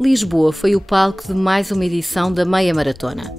Lisboa foi o palco de mais uma edição da Meia Maratona.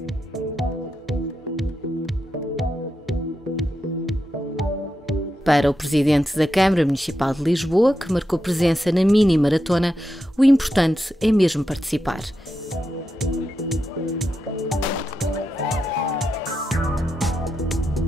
Para o presidente da Câmara Municipal de Lisboa, que marcou presença na mini maratona, o importante é mesmo participar.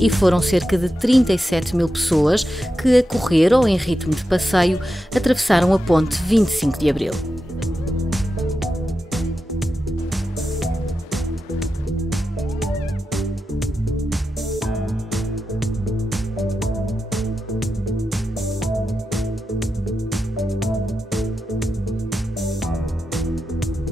e foram cerca de 37 mil pessoas que, a correr ou em ritmo de passeio, atravessaram a ponte 25 de abril.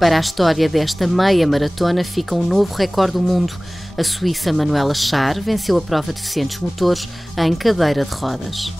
Para a história desta meia maratona fica um novo recorde do mundo. A suíça Manuela Char venceu a prova de 200 motores em cadeira de rodas.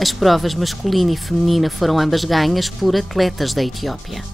As provas masculina e feminina foram ambas ganhas por atletas da Etiópia.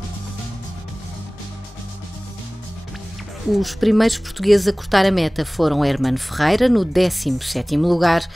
Os primeiros portugueses a cortar a meta foram Hermano Ferreira, no 17º lugar,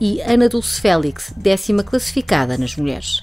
e Ana Dulce Félix, décima classificada nas mulheres.